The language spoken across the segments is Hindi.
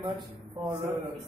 much for. Uh,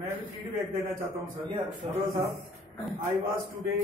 मैं भी फीडबैक देना चाहता हूँ सर साहब आई वाज टुडे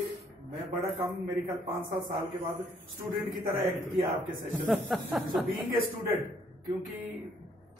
मैं बड़ा कम मेरे ख्याल पाँच सात साल के बाद स्टूडेंट की तरह एक्ट किया आपके session so being a student क्योंकि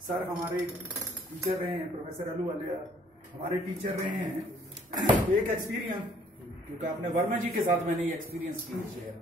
सर हमारे टीचर रहे हैं प्रोफेसर अलू वाले हमारे टीचर रहे हैं एक एक्सपीरियंस क्योंकि आपने वर्मा जी के साथ मैंने ये एक्सपीरियंस किया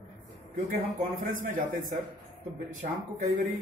क्योंकि हम कॉन्फ्रेंस में जाते हैं सर तो शाम को कई बार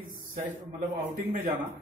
मतलब आउटिंग में जाना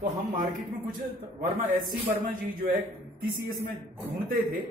तो हम मार्केट में कुछ वर्मा एस सी वर्मा जी जो है टीसीएस में ढूंढते थे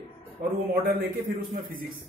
और वो मॉडल लेके फिर उसमें फिजिक्स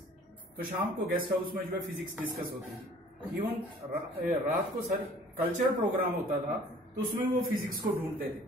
तो शाम को गेस्ट हाउस में जो है फिजिक्स डिस्कस होती थी। इवन रा, रात को सर कल्चर प्रोग्राम होता था तो उसमें वो फिजिक्स को ढूंढते थे।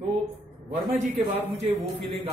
तो वर्मा जी के बाद मुझे वो फीलिंग